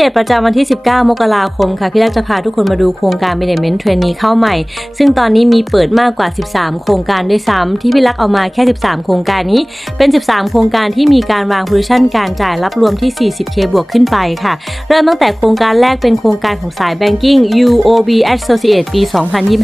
เดตประจำวันที่ 19 มกราคมค่ะ พี่รักจะพาทุกคนมาดูโครงการ Management Trainee เข้าใหม่ ซึ่งตอนนี้มีเปิดมากกว่า 13 โครงการด้วยซ้ำที่พี่รักเอามาแค่ 13 โครงการนี้ เป็น 13 โครงการที่มีการวาง position การจ่ายรับรวมที่ 40k บวกขึ้นไปค่ะ เริ่มตั้งแต่โครงการแรกเป็นโครงการของสาย Banking UOB Associate ปี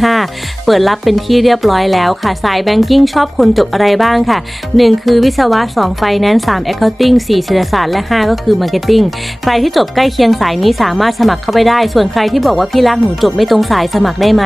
2025 เปิดรับเป็นที่เรียบร้อยแล้วค่ะ สาย Banking ชอบคนจบอะไรบ้างค่ะ 1 คือวิศวะ 2 Finance 3 Accounting 4เศรษฐศาสตร์และ 5 ก็คือ Marketing ใครที่จบใกล้เคียงยงสายนี้สามารถสมัครเข้าไปได้ ส่วนใครที่บอกว่าพี่รักหนูจบไม่ตรงสายสมัครได้ไหม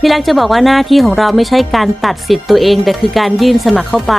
พี่รักจะบอกว่าหน้าที่ของเราไม่ใช่การตัดสิทธิ์ตัวเอง แต่คือการยื่นสมัครเข้าไป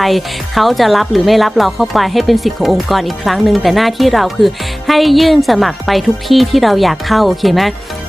เขาจะรับหรือไม่รับเราเข้าไปให้เป็นสิทธิ์ขององค์กรอีกครั้งหนึ่งแต่หน้าที่เราคือให้ยื่นสมัครไปทุกที่ที่เราอยากเข้าโอเคไหม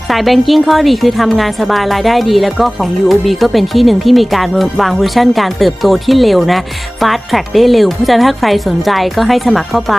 สายแบงกิ้งข้อดีคือทำงานสบายรายได้ดี แล้วก็ของ UOB ก็เป็นที่หนึ่งที่มีการวางเวอร์ชันการเติบโตที่เร็วนะ fast track ได้เร็ว เพราะฉะนั้นถ้าใครสนใจก็ให้สมัครเข้าไป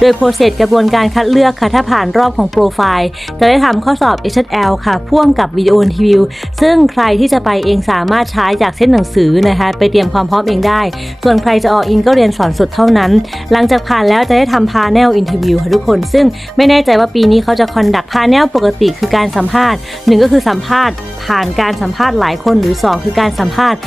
โดยโปรเซสกระบวนการคัดเลือกค่ะ ถ้าผ่านรอบของโปรไฟล์จะได้ทำข้อสอบ HL ค่ะพ่วงกับวิดีโอทิวิว ซึ่งใครที่จะไปเองสามารถใช้จากเส้นหนังสือนะคะไปเตรียมความพร้อมเองได้ ส่วนใครจะออกอินก็เรียนสอนสดเท่านั้น หลังจากผ่านแล้วจะได้ทำพา n e l อินเทอร์วิวค่ะทุกคน ซึ่งไม่แน่ใจว่าปีนี้เขาจะคอนดักพา n e l ปกติคือการสัมภาษณ์หนึ่งก็คือสัมภาษณ์ ผ่านการสัมภาษณ์หลายคนหรือ 2 คือการสัมภาษณ์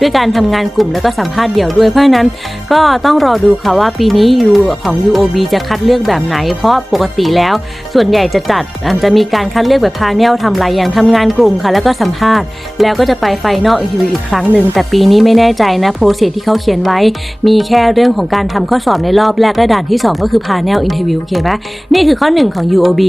ด้วยการทำงานกลุ่มแล้วก็สัมภาษณ์เดี่ยวด้วยเพราะฉะนั้น ก็ต้องรอดูค่ะว่าปีนี้ยูของ UOB จะคัดเลือกแบบไหน เพราะปกติแล้ว ส่วนใหญ่จะจัดอาจจะมีการคัดเลือกแบบพาเนลทำรายอย่างทำงานกลุ่มค่ะ แล้วก็สัมภาษณ์ แล้วก็จะไปไฟนอลอินทิวอีกครั้งหนึ่งแต่ปีนี้ไม่แน่ใจนะโปรเซสที่เขาเขียนไว้ มีแค่เรื่องของการทำข้อสอบในรอบแรกและด่านที่ 2 ก็คือพาเนลอินทิวิวโอเคไหมนี่คือข้อ 1 ของ UOB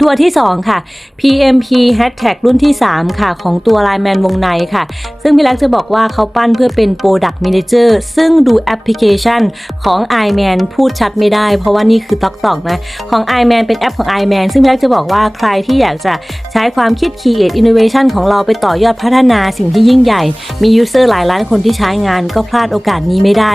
ตัวที่ 2 ค่ะ PMP Hashtag รุ่นที่ 3 ค่ะ ของตัว Line Man วงในค่ะ ซึ่งพี่ลักษณ์จะบอกว่าเขาปั้นเพื่อเป็น Product Manager ซึ่งดูแอปพลิเคชันของ iMan พูดชัดไม่ได้ เพราะว่านี่คือตอกตอกนะ ของ iMan เป็นแอปของ iMan ซึ่งพี่ลักษณ์จะบอกว่าใครที่อยากจะใช้ความคิด Create Innovation ของเราไปต่อยอดพัฒนาสิ่งที่ยิ่งใหญ่ มี User หลายล้านคนที่ใช้งานก็พลาดโอกาสนี้ไม่ได้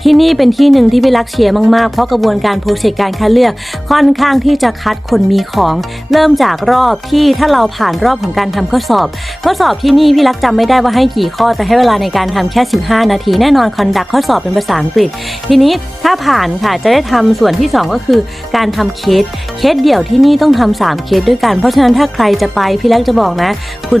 ที่นี่เป็นที่หนึ่งที่พี่ลักษณ์เชียร์มากๆ เพราะกระบวนการโปรเซสการคัดเลือกค่อนข้างที่จะคัดคนมีของเริ่มจากรอบที่ถ้าเราผ่านรอบของการทำข้อสอบ ข้อสอบที่นี่พี่รักจำไม่ได้ว่าให้กี่ข้อแต่ให้เวลาในการทำแค่ 15 นาที แน่นอนคอนดักข้อสอบเป็นภาษาอังกฤษ ทีนี้ถ้าผ่านค่ะจะได้ทำส่วนที่ 2 ก็คือการทำเคสเคสเดี่ยวที่นี่ต้องทำ3เคสด้วยกัน เพราะฉะนั้นถ้าใครจะไปพี่รักจะบอกนะ คุณ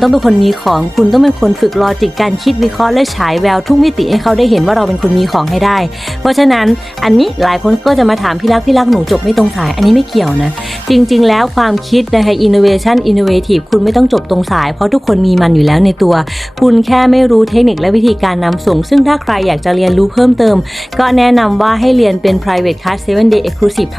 ต้องเป็นคนมีของ คุณต้องเป็นคนฝึกลอจิกการคิดวิเคราะห์และฉายแววทุกมิติให้เขาได้เห็นว่าเราเป็นคนมีของให้ได้ เพราะฉะนั้นอันนี้หลายคนก็จะมาถามพี่รักพี่รักหนูจบไม่ตรงสายอันนี้ไม่เกี่ยวนะ จริง ๆ แล้วความคิดนะคะ innovation innovative คุณไม่ต้องจบตรงสาย เพราะทุกคนมีมันอยู่แล้วในตัว คุณแค่ไม่รู้เทคนิคและวิธีการนำส่ง ซึ่งถ้าใครอยากจะเรียนรู้เพิ่มเติม ก็แนะนำว่าให้เรียนเป็น private class 7 day exclusive เ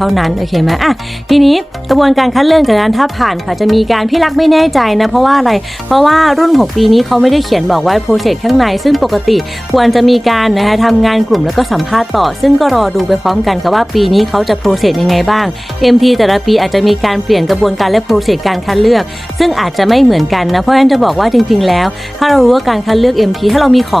ท่านั้น โอเคไหมอะ ทีนี้กระบวนการคัดเลือกจากนั้นถ้าผ่านค่ะจะมีการพี่รักไม่แน่ใจนะ เพราะว่าอะไร เพราะว่ารุ่นของปีนี้เขาไม่ได้เขียนบอกไว้ process ข้างใน ซึ่งปกติควรจะมีการนะคะทำงานกลุ่มแล้วก็สัมภาษณ์ต่อ ซึ่งก็รอดูไปพร้อมกันค่ะว่าปีนี้เขาจะ process ยังไงบ้าง MT แต่ละปีอาจจะมีการเปลี่ยนกระบวนการและ process การคัดเลือก ซึ่งอาจจะไม่เหมือนกันนะ เพราะฉะนั้นจะบอกว่าจริง ๆ แล้ว ถ้าเรารู้ว่าการคัดเลือก MT ถ้าเรามีขอ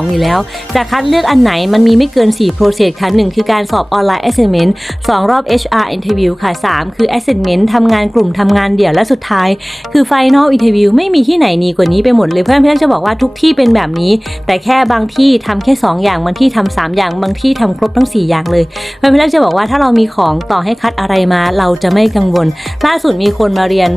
งอยู่แล้ว จะคัดเลือกอันไหนมันมีไม่เกิน4 process ค่ะหนึ่งคือการสอบออนไลน์ assessment 2 รอบ HR interview ค่ะ 3 คือ assessment ทำงานกลุ่มทำงานเดี่ยวและสุดท้าย คือ final interview ไม่มีที่ไหนดีกว่านี้ไปหมดเลย เพราะฉะนั้นพี่จะบอกว่าทุกที่เป็นแบบนี้ แต่แค่บางที่ทำแค่ 2 อย่างบางที่ทำ3อย่างบางที่ทำครบทั้ง 4 อย่างเลยเพราะฉะนั้นพี่จะบอกว่าถ้าเรามีของต่อให้คัดอะไรมาเราจะไม่กังวล ล่าสุดมีคนมาเรียน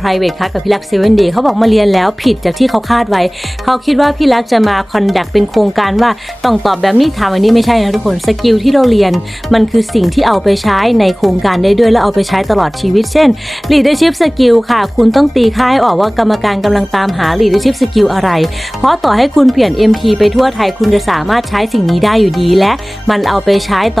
private class กับพี่ลักเซเว่นเดย์เขาบอกมาเรียนแล้วผิดจากที่เขาคาดไว้ เขาคิดว่าพี่ลักจะมาคอนดักเป็นโครงการว่าต้องตอบแบบนี้ทำอันนี้ไม่ใช่นะทุกคนสกิลที่เราเรียน มันคือสิ่งที่เอาไปใช้ในโครงการได้ด้วยและเอาไปใช้ตลอดชีวิต เช่น leadership skill ค่ะ คุณต้องตีค่ายออกว่ากรรมการกำลังตามหา leadership skill อะไร เพราะต่อให้คุณเปลี่ยน MT ไปทั่วไทยคุณจะสามารถใช้สิ่งนี้ได้อยู่ดี และมันเอาไปใช้ต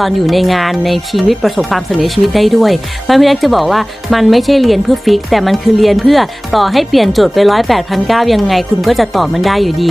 อนอยู่ในงานในชีวิตประสบความสำเร็จชีวิตได้ด้วยเพราะพี่ล็กจะบอกว่ามันไม่ใช่เรียนเพื่อฟิกแต่มันคือเรียนเพื่อต่อให้เปลี่ยนโจทย์ไปร้อยแปดพันเก้ายังไง คุณก็จะตอบมันได้อยู่ดี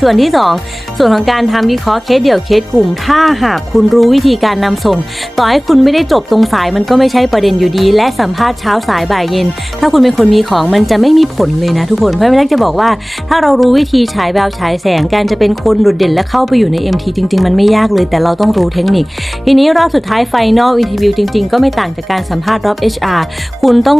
ส่วนที่ 2 ส่วนของการทำวิเคราะห์เคสเดี่ยวเคสกลุ่ม ถ้าหากคุณรู้วิธีการนำส่ง ต่อให้คุณไม่ได้จบตรงสายมันก็ไม่ใช่ประเด็นอยู่ดี และสัมภาษณ์เช้าสายบ่ายเย็น ถ้าคุณเป็นคนมีของมันจะไม่มีผลเลยนะทุกคนเพราะไม่ได้จะบอกว่า ถ้าเรารู้วิธีฉายแววฉายแสงการจะเป็นคนโดดเด่นและเข้าไปอยู่ใน MT จริง ๆ มันไม่ยากเลย แต่เราต้องรู้เทคนิค ทีนี้รอบสุดท้าย Final Interview จริง ๆ ก็ไม่ต่างจากการสัมภาษณ์รอบ HR คุณต้อง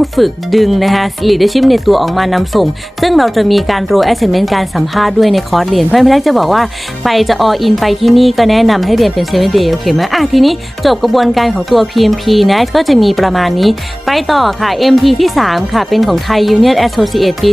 ฝึกดึงนะคะ leadership ในตัวออกมานำส่ง ซึ่งเราจะมีการ role assessment การสัมภาษณ์ด้วยในคอร์สรียนเพราะฉะนั้นพี่แรกจะบอกว่าใครจะ all in ไปที่นี่ก็แนะนำให้เรียนเป็น7 day โอเคไหมอะทีนี้จบกระบวนการของตัว PMP นะก็จะมีประมาณนี้ ไปต่อค่ะ MT ที่ 3 ค่ะ เป็นของ Thai Union Associate ปี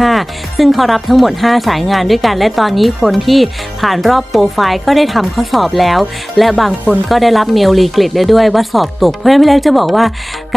2025 ซึ่งเขารับทั้งหมด 5 สายงานด้วยกัน และตอนนี้คนที่ผ่านรอบโปรไฟล์ก็ได้ทำข้อสอบแล้ว และบางคนก็ได้รับเมลรีเกรดแล้วด้วยว่าสอบตก เพราะฉะนั้นพี่เล็กจะบอกว่า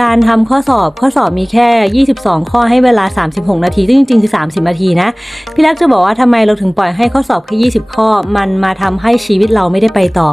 การทำข้อสอบข้อสอบมีแค่ 22 ข้อให้เวลา 36 นาทีซึ่งจริงๆคือ 30 นาทีนะ พี่เล็กจะบอกว่าทำไมเราถึงปล่อยให้ข้อสอบแค่20 ข้อ มันมาทำให้ชีวิตเราไม่ได้ไปต่อ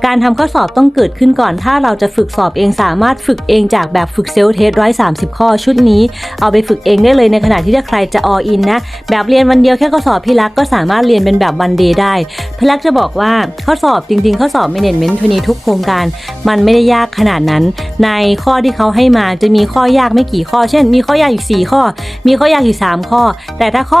การทำข้อสอบต้องเกิดขึ้นก่อน ถ้าเราจะฝึกสอบเองสามารถฝึกเองจากแบบฝึกเซลล์เทสร้อยสามสิบข้อชุดนี้ เอาไปฝึกเองได้เลยในขณะที่ถ้าใครจะ all in นะ แบบเรียนวันเดียวแค่ข้อสอบพี่รักก็สามารถเรียนเป็นแบบวันเดย์ได้พี่รักจะบอกว่าข้อสอบจริง ๆ ข้อสอบ management ทนีทุกโครงการ มันไม่ได้ยากขนาดนั้น ในข้อที่เขาให้มาจะมีข้อยากไม่กี่ข้อ เช่น มีข้อยากอยู่4ข้อ มีข้อยากอยู่3ข้อ แต่ถ้าข้อ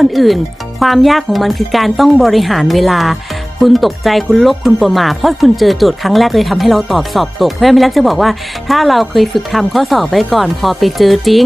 อื่นๆความยากของมันคือการต้องบริหารเวลา คุณตกใจคุณโลกคุณประมาเพราะคุณเจอโจทย์ครั้งแรกเลยทำให้เราตอบสอบตกเพราะฉะนั้นพี่รักจะบอกว่า ถ้าเราเคยฝึกทำข้อสอบไว้ก่อนพอไปเจอจริง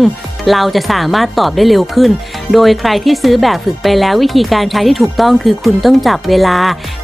เราจะสามารถตอบได้เร็วขึ้น โดยใครที่ซื้อแบบฝึกไปแล้ววิธีการใช้ที่ถูกต้องคือคุณต้องจับเวลา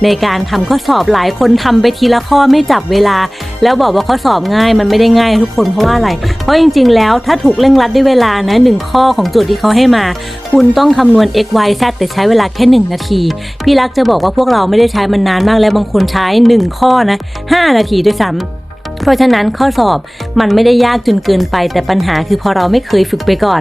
ในการทำข้อสอบหลายคนทำไปทีละข้อไม่จับเวลา แล้วบอกว่าข้อสอบง่ายมันไม่ได้ง่ายทุกคนเพราะว่าอะไร เพราะจริง ๆ แล้วถ้าถูกเร่งรัดด้วยเวลานะหนึ่งข้อของโจทย์ที่เขาให้มา คุณต้องคำนวณ x y z แต่ใช้เวลาแค่ 1 นาที พี่รักจะบอกว่าพวกเราไม่ได้ใช้มันนานมากแล้วบางคนใช้ 1 ข้อนะ5นาทีด้วยซ้ำ เพราะฉะนั้นข้อสอบมันไม่ได้ยากจนเกินไป แต่ปัญหาคือพอเราไม่เคยฝึกไปก่อน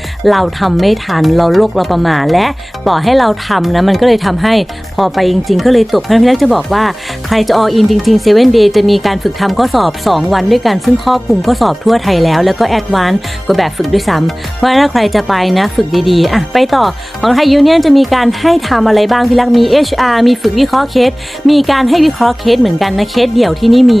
เราทำไม่ทันเราโลกเราประมาทและปล่อยให้เราทำนะมันก็เลยทำให้พอไปจริง ๆ ก็เลยตกเพราะฉะนั้นพี่เล็กจะบอกว่าใครจะ all in จริงๆ7 day จะมีการฝึกทำข้อสอบ 2 วันด้วยกันซึ่งครอบคลุมข้อสอบทั่วไทยแล้ว แล้วก็ advance กว่าแบบฝึกด้วยซ้ำเพราะฉะนั้นถ้าใครจะไปนะฝึกดีๆอะไปต่อของไทยยูเนียนจะมีการให้ทำอะไรบ้างพี่ลักมี HR มีฝึกวิเคราะห์เคส มีการให้วิเคราะห์เคสเหมือนกันนะเคสเดี่ยวที่นี่มี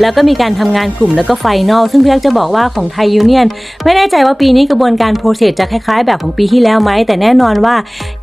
แล้วก็มีการทำงงานกลุ่มแล้วก็ไฟนอลซึ่งพี่ลักจะบอกว่าของไทยยูเนียนไม่แน่ใจว่าปีนี้กระบวนการโปรเซสจะคล้ายๆ แบบของปีที่แล้วไหมแต่แน่นอนว่า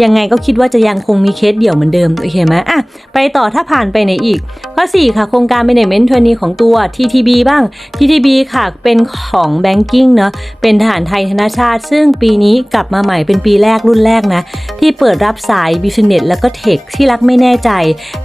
ยังไงก็คิดว่าจะยังคงมีเคสเดี่ยวเหมือนเดิมโอเคไหมอะไปต่อถ้าผ่านไปไหนอีก ข้อ 4 ค่ะ โครงการ Management t r a i n e e ของตัว TTB บ้าง TTB ค่ะเป็นของ Banking เนาะเป็นทหารไทยธนาชาติ ซึ่งปีนี้กลับมาใหม่เป็นปีแรกรุ่นแรกนะ ที่เปิดรับสาย Business แล้วก็ Tech ที่รักไม่แน่ใจ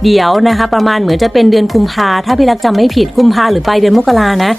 เดี๋ยวนะคะ ประมาณเหมือนจะเป็นเดือนกุมภาถ้าพี่รักจำไม่ผิดกุมภาหรือปลายเดือนมกลานะ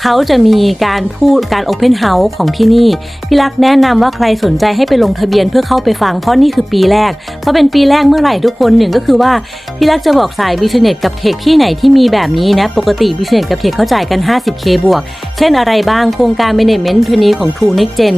เขาจะมีการพูดการ Open House ของที่นี่ พี่รักแนะนำว่าใครสนใจให้ไปลงทะเบียนเพื่อเข้าไปฟัง เพราะนี่คือปีแรก เพราะเป็นปีแรกเมื่อไหร่ทุกคนหนึ่งก็คือว่า พี่รักจะบอกสาย Business กับ Tech ที่ไหนที่มีแบบนี้นะ ปกติ Business กับ Tech เขาจ่ายกัน 50k บวก เช่นอะไรบ้างโครงการ Management t r a i n e e ของ True Next Gen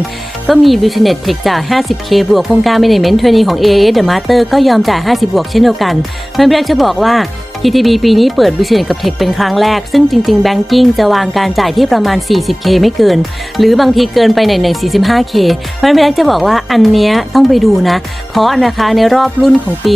ก็มี Business Tech จ่าย 50k บวก โครงการ Management t r a i n e e ของ AAS The Master ก็ยอมจ่าย 50 บวกเช่นเดียวกันเพราะฉะนั้นพี่รักจะบอกว่า TTB ปีนี้เปิด Business กับ Tech เป็นครั้งแรก ซึ่งจริงๆ Banking จะวางการจ่ายที่ประมาณ 40k ไม่เกิน หรือบางทีเกินไปหน่อยๆ 45k เพราะฉะนั้นพี่แอ๊กจะบอกว่าอันเนี้ยต้องไปดูนะ เพราะนะคะในรอบรุ่นของปี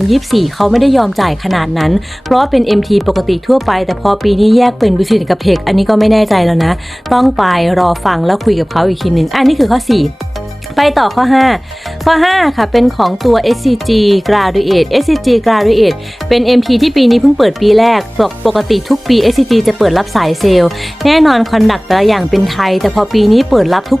2024 เขาไม่ได้ยอมจ่ายขนาดนั้น เพราะเป็น MT ปกติทั่วไป แต่พอปีนี้แยกเป็นบิสินกับเทคอันนี้ก็ไม่แน่ใจแล้วนะ ต้องไปรอฟังแล้วคุยกับเขาอีกทีหนึ่งอันนี้คือข้อ 4 ไปต่อข้อ 5 ข้อ 5 ค่ะ เป็นของตัว SCG Graduate SCG Graduate เป็น MT ที่ปีนี้เพิ่งเปิดปีแรกปกปกติทุกปี SCG จะเปิดรับสายเซลล์ แน่นอนคอนดักแต่ละอย่างเป็นไทย แต่พอปีนี้เปิดรับทุก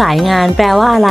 สายงาน แปลว่าอะไร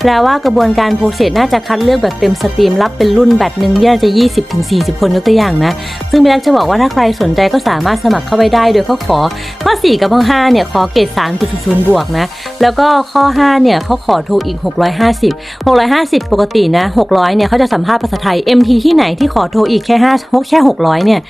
แปลว่ากระบวนการโปรเซสน่าจะคัดเลือกแบบเต็มสตรีมรับเป็นรุ่นแบตหนึ่งน่าจะ 20-40 คนยกตัวอย่างนะ ซึ่งพี่รักจะบอกว่าถ้าใครสนใจก็สามารถสมัครเข้าไปได้โดยเขาขอข้อ 4 กับข้อ5เนี่ยขอเกรด3.00บวกนะแล้วก็ข้อ5เนี่ยเขาขอโทรอีก650 650 ปกตินะ 600 เนี่ยเขาจะสัมภาษณ์ภาษาไทย MT ที่ไหนที่ขอโทรอีกแค่5แค่ 600 เนี่ย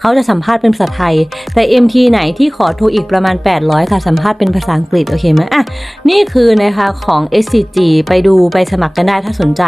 เขาจะสัมภาษณ์เป็นภาษาไทย แต่ MT ไหนที่ขอโทรอีกประมาณ 800 ค่ะ สัมภาษณ์เป็นภาษาอังกฤษ โอเคไหมอะ นี่คือนะคะของ SCG ไปดูไปสมัครกันได้ถ้าสนใจ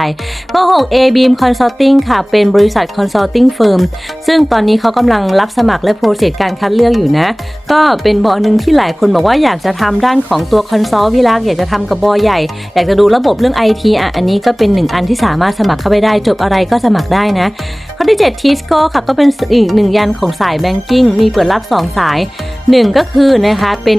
ก็6 A Beam Consulting ค่ะ เป็นบริษัท consulting firm ซึ่งตอนนี้เขากำลังรับสมัครและโปรเซสการคัดเลือกอยู่นะ ก็เป็นบอหนึ่งที่หลายคนบอกว่าอยากจะทำด้านของตัวคอนซอลวิลากอยากจะทำกับบอใหญ่ อยากจะดูระบบเรื่อง IT อะอันนี้ก็เป็นหนึ่งอันที่สามารถสมัครเข้าไปได้จบอะไรก็สมัครได้นะ ข้อที่7 Tisco ค่ะก็เป็นอีกหนึ่งยันของสาย Banking มีเปิดรับ 2 สาย 1 ก็คือนะคะเป็น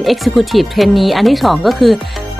Executive Trainee อันที่ 2 ก็คือ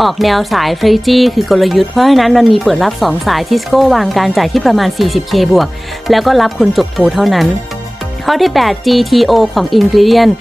ออกแนวสาย Strategy คือกลยุทธ์เพราะฉะนั้นมันมีเปิดรับ 2 สาย Tisco วางการจ่ายที่ประมาณ 40k บวก แล้วก็รับคนจบโทเท่านั้น ข้อที่ 8 GTO ของ Ingredient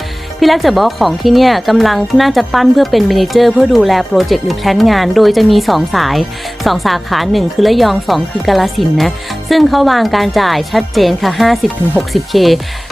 พี่แรกจะบอกของที่เนี่ยกำลังน่าจะปั้นเพื่อเป็นเมนเจอร์เพื่อดูแลโปรเจกต์หรือแพลนงาน โดยจะมี 2 สาย 2 สาขา 1 คือระยอง 2 คือกาลสินนะ ซึ่งเขาวางการจ่ายชัดเจนค่ะ 50-60K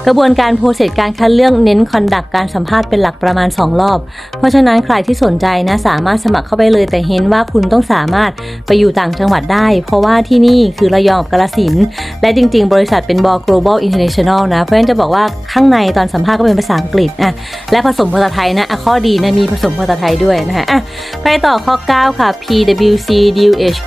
กระบวนการโปรเซสการคัดเลือกเน้นคอนดักการสัมภาษณ์เป็นหลักประมาณ 2 รอบ เพราะฉะนั้นใครที่สนใจนะสามารถสมัครเข้าไปเลยแต่เห็นว่าคุณต้องสามารถไปอยู่ต่างจังหวัดได้ เพราะว่าที่นี่คือระยองกาลสินและจริง ๆ บริษัทเป็นบอ global international นะเพราะฉะนั้นจะบอกว่าข้างในตอนสัมภาษณ์ก็เป็นภาษาอังกฤษอะและผสมภาษาไทยนะอะข้อดีนะมีผสมภาษาไทยด้วยนะคะอะไปต่อข้อ 9 ค่ะ PwC DUH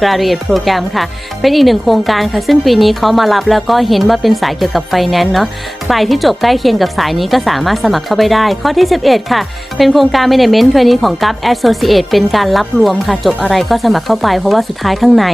Graduate Program ค่ะ เป็นอีกหนึ่งโครงการค่ะ ซึ่งปีนี้เขามารับแล้วก็เห็นว่าเป็นสายเกี่ยวกับไฟแนนซ์เนาะใครที่จบใกล้เคียงกับสายนี้ก็สามารถสมัครเข้าไปได้ ข้อที่ 11 ค่ะ เป็นโครงการ Management Training ของ GAP Associate เป็นการรับรวมค่ะ จบอะไรก็สมัครเข้าไป เพราะว่าสุดท้ายข้างใน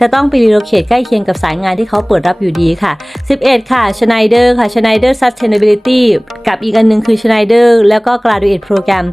จะต้องไปรีโลเคทใกล้เคียงกับสายงานที่เขาเปิดรับอยู่ดีค่ะ 11 ค่ะ Schneider ค่ะ Schneider Sustainability กับอีกอันหนึงคือ Schneider แล้วก็ Graduate Program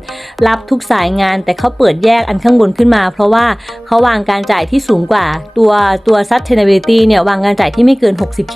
รับทุกสายงาน แต่เขาเปิดแยกอันข้างบนขึ้นมา เพราะว่าเขาวางการจ่ายที่สูงกว่าตัวตัว sustainability เนี่ยวางการจ่ายที่ไม่เกิน 60k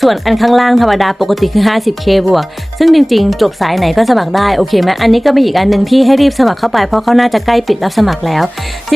ส่วนอันข้างล่างธรรมดาปกติคือ 50k บวก ซึ่งจริงๆ จบสายไหนก็สมัครได้โอเคไหมอันนี้ก็เป็นอีกอันหนึ่งที่ให้รีบสมัครเข้าไปเพราะเขาน่าจะใกล้ปิดรับสมัครแล้ว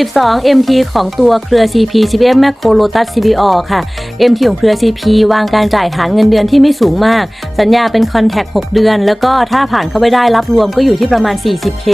12 MT ของตัวเครือ CP CPF Macro Lotus CBO ค่ะ MT ของเครือ CP วางการจ่ายฐานเงินเดือนที่ไม่สูงมาก สัญญาเป็นคอนแทค6เดือน แล้วก็ถ้าผ่านเข้าไปได้รับรวมก็อยู่ที่ประมาณ 40k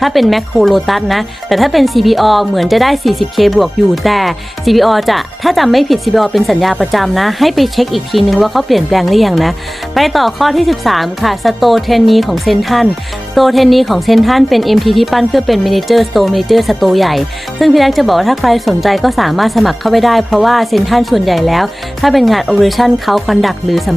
ถ้าเป็น Macro Lotus นะ แต่ถ้าเป็น CBO เหมือนจะได้ 40k บวกอยู่แต่ CBO จะถ้าจำไม่ผิด CBO เป็นสัญญาประจำนะ ให้ไปเช็คอีกทีนึงว่าเขาเปลี่ยนแปลงหรือยังนะ ไปต่อข้อที่ 13 ค่ะสโตเทนนีของเซนทันสโตเทนนีของเซนทันเป็น MT ที่ปั้นเพื่อเป็น Manager Store Manager สโตใหญ่ ซึ่งพี่แรกจะบอกว่าถ้าใครสนใจก็สามารถสมัครเข้าไปได้เพราะว่าเซนทันส่วนใหญ่แล้ว ถ้าเป็นงาน Operation เขา Conduct หรือสัม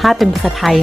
ภาษณ์เป็นภาษาไทย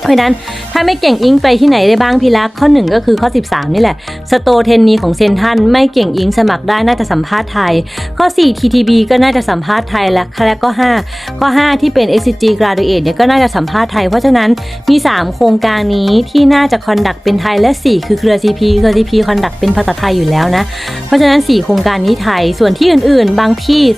เพราะนั้นถ้าไม่เก่งอิงไปที่ไหนได้บ้างพี่รักข้อ 1 ก็คือข้อ 13 นี่แหละ สโตเทนนีของเซนทันไม่เก่งอิงสมัครได้น่าจะสัมภาษณ์ไทย ข้อ 4 TTB ก็น่าจะสัมภาษณ์ไทยและและก็ 5 ข้อ 5 ที่เป็น SCG Graduate เนี่ยก็น่าจะสัมภาษณ์ไทย เพราะฉะนั้นมี 3 โครงการนี้ที่น่าจะคอนดักเป็นไทยและ 4 คือเครือ CP เครือ CP คอนดักเป็นภาษาไทยอยู่แล้วนะเพราะฉะนั้น 4 โครงการนี้ไทยส่วนที่อื่นๆ บางที่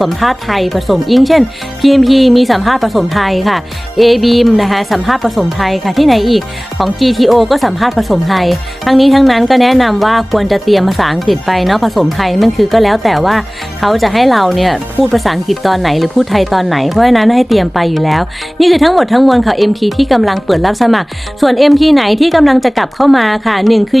สัมภาษณ์ไทยผสมอิงเช่น PMP มีสัมภาษณ์ผสมไทยค่ะ ABeam นะคะสัมภาษณ์ผสมไทยค่ะที่ไหนอีกของ GTO ก็สัมภาษณ์ผสมไทย ทั้งนี้ทั้งนั้นก็แนะนำว่าควรจะเตรียมภาษาอังกฤษไปเนาะผสมไทยมันคือก็แล้วแต่ว่าเขาจะให้เราเนี่ยพูดภาษาอังกฤษตอนไหนหรือพูดไทยตอนไหนเพราะฉะนั้นให้เตรียมไปอยู่แล้ว นี่คือทั้งหมดทั้งมวลค่ะ MT ที่กำลังเปิดรับสมัคร ส่วน MT ไหนที่กำลังจะกลับเข้ามาค่ะ 1 คือ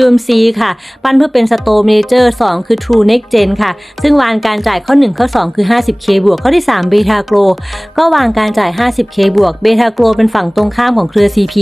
UMC ค่ะ ปั้นเพื่อเป็น Store Manager 2คือ True Next Gen ค่ะ ซึ่งวางการจ่ายข้อ 1 ข้อ 2 คือ 50k บวกข้อที่3 Beta Grow ก็วางการจ่าย 50k บวก Beta Grow เป็นฝั่งตรงข้ามของเครือ CP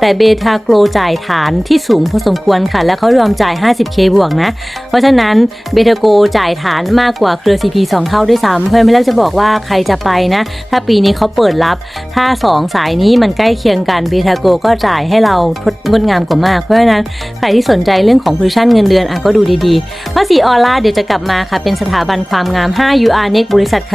แต่ Beta Grow จ่ายฐานที่สูงพอสมควรค่ะ แล้วเขายอมจ่าย 50k บวกนะ เพราะฉะนั้น Beta Grow จ่ายฐานมากกว่าเครือ CP 2 เท่าด้วยซ้ำเพื่อนพี่เล็กจะบอกว่าใครจะไปนะ ถ้าปีนี้เขาเปิดรับ ถ้า 2 สายนี้มันใกล้เคียงกัน Beta Grow ก็จ่ายให้เราทดงดงามกว่ามาก เพราะฉะนั้นใครที่สนใจเรื่องของ position เงินเดือนอะก็ดูดีๆข้อ4ออร่าเดี๋ยวจะกลับมาค่ะ เป็นสถาบันความงาม 5 UR Next บริษัทข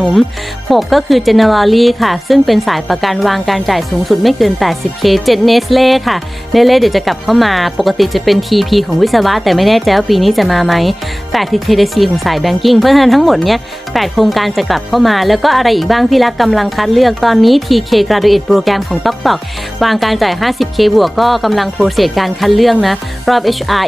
นม 6 ก็คือ Generali ค่ะ ซึ่งเป็นสายประกันวางการจ่ายสูงสุดไม่เกิน 80k 7 Nestle ค่ะ Nestle เดี๋ยวจะกลับเข้ามาปกติจะเป็น TP ของวิศวะ แต่ไม่แน่ใจว่าปีนี้จะมาไหม8คือ KDC ของสาย Banking เพราะฉะนั้นทั้งหมดเนี้ย8โครงการจะกลับเข้ามา แล้วก็อะไรอีกบ้างพี่รักกำลังคัดเลือกตอนนี้ TK Graduate Program ของ t o k t o k วางการจ่าย 50k บวกก็กำลังโปรเซสการคัดเลือกนะ รอบ HR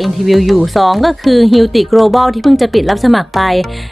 Interview อยู่ 2 ก็คือ h i l t i Global ที่เพิ่งจะปิดรับสมัครไป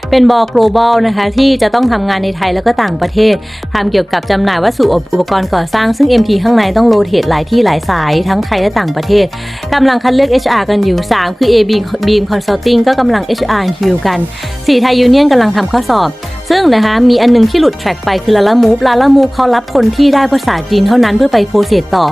เป็นบอ global นะคะ ที่จะต้องทำงานในไทยแล้วก็ต่างประเทศทำเกี่ยวกับจำหน่ายวัสดุอุปกรณ์ก่อสร้างซึ่ง MT ข้างในต้องโรเทตหลายที่หลายสายทั้งไทยและต่างประเทศกำลังคัดเลือก HR กันอยู่ 3 คือ AB Beam Consulting ก็กำลัง HR Interview กัน4ไทยยูเนียนกำลังทำข้อสอบ ซึ่งนะคะมีอันนึงที่หลุดแทร็กไปคือลาลามูฟลาลามูฟเขารับคนที่ได้ภาษาจีนเท่านั้นเพื่อไปโปรเซสต่อ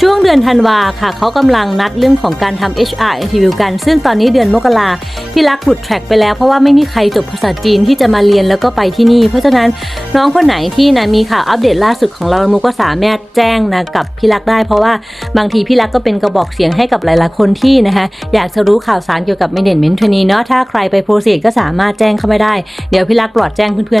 ช่วงเดือนธันวาค่ะเขากำลังนัดเรื่องของการทำ HR interview กัน ซึ่งตอนนี้เดือนมกราพี่รักหลุดแทร็กไปแล้วเพราะว่าไม่มีใครจบภาษาจีนที่จะมาเรียนแล้วก็ไปที่นี่ เพราะฉะนั้นน้องคนไหนที่นะมีข่าวอัปเดตล่าสุดของลาลามูฟก็สามารถแจ้งนะกับพี่รักได้เพราะว่าบางทีพี่รักก็เป็นกระบอกเสียงให้กับหลาย ๆ คนที่นะคะอยากจะรู้ข่าวสารเกี่ยวกับ management training เนาะถ้าใครไปโปรเซสก็สามารถแจ้งเข้ามาได้ เดี๋ยวพี่รักปลอดแจ้งเพื่อ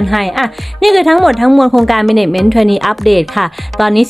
น ๆ ให้อะนี่คือทั้งหมดทั้งมวลโครงการ Management Trainee Update ค่ะ ตอนนี้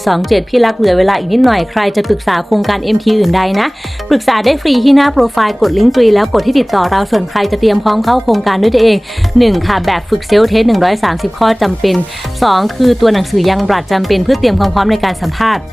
14.27 พี่รักเหลือเวลาอีกนิดหน่อยใครจะปรึกษาโครงการ MT อื่นใดนะปรึกษาได้ฟรีที่หน้าโปรไฟล์กดลิงก์ตรีแล้วกดที่ติดต่อเราส่วนใครจะเตรียมพร้อมเข้าโครงการด้วยตัวเอง 1 ค่ะแบบฝึกเซลล์เทส130 ข้อจำเป็น 2 คือตัวหนังสือยังบลัดจำเป็นเพื่อเตรียมความพร้อมในการสัมภาษณ์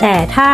แต่ถ้า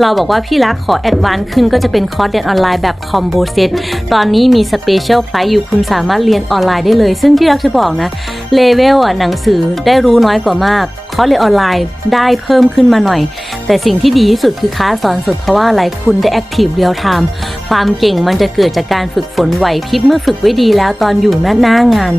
เราบอกว่าพี่รักขอแอดวานซ์ขึ้นก็จะเป็นคอร์สเรียนออนไลน์แบบคอมโบเซตตอนนี้มีสเปเชียลไพรส์อยู่คุณสามารถเรียนออนไลน์ได้เลย ซึ่งพี่รักจะบอกนะเลเวลอะหนังสือได้รู้น้อยกว่ามากคอร์สเรียนออนไลน์ได้เพิ่มขึ้นมาหน่อย แต่สิ่งที่ดีที่สุดคือคลาสสอนสดเพราะว่าอะไรคุณได้แอคทีฟเรียลไทม์ความเก่งมันจะเกิดจากการฝึกฝนไหวพริบเมื่อฝึกไว้ดีแล้วตอนอยู่หน้าหน้างาน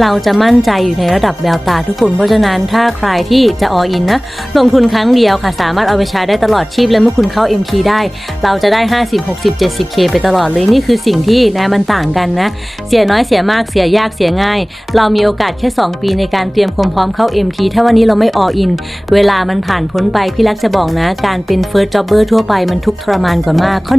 เราจะมั่นใจอยู่ในระดับแววตาทุกคนเพราะฉะนั้นถ้าใครที่จะออินนะลงทุนครั้งเดียวค่ะ สามารถเอาไปใช้ได้ตลอดชีพและเมื่อคุณเข้า MT ได้ เราจะได้ 50 60 70k ไปตลอดเลยนี่คือสิ่งที่นะมันต่างกันนะ เสียน้อยเสียมากเสียยากเสียง่าย เรามีโอกาสแค่ 2 ปีในการเตรียมความพร้อมเข้า MT ถ้าวันนี้เราไม่ออิน เวลามันผ่านพ้นไปพี่รักจะบอกนะ การเป็น first jobber ทั่วไปมันทุกทรมานกว่ามาก ข้อ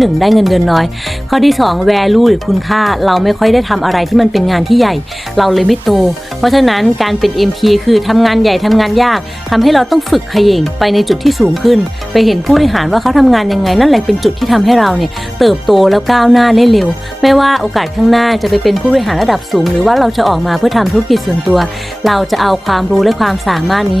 1 ได้เงินเดือนน้อย ข้อที่ 2 value หรือคุณค่า เราไม่ค่อยได้ทำอะไรที่มันเป็นงานที่ใหญ่ เราเลยไม่โต เพราะฉะนั้นการเป็น MT คือทำงานใหญ่ทำงานยากทำให้เราต้องฝึกขย่งไปในจุดที่สูงขึ้น ไปเห็นผู้บริหารว่าเขาทำงานยังไง นั่นแหละเป็นจุดที่ทำให้เราเนี่ยเติบโตแล้วก้าวหน้าได้เร็ว ไม่ว่าโอกาสข้างหน้าจะไปเป็นผู้บริหารระดับสูง หรือว่าเราจะออกมาเพื่อทำธุรกิจส่วนตัว เราจะเอาความรู้และความสามารถนี้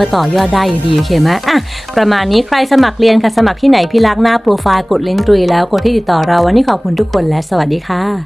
มาต่อ่อยอดได้อยู่ดีโอเคไหมอะประมาณนี้ใครสมัครเรียนค่ะสมัครที่ไหนพี่ลักหน้าโปรไฟล์กดลิงก์ตรีแล้วกดที่ติดต่อเราวันนี้ขอบคุณทุกคนและสวัสดีค่ะ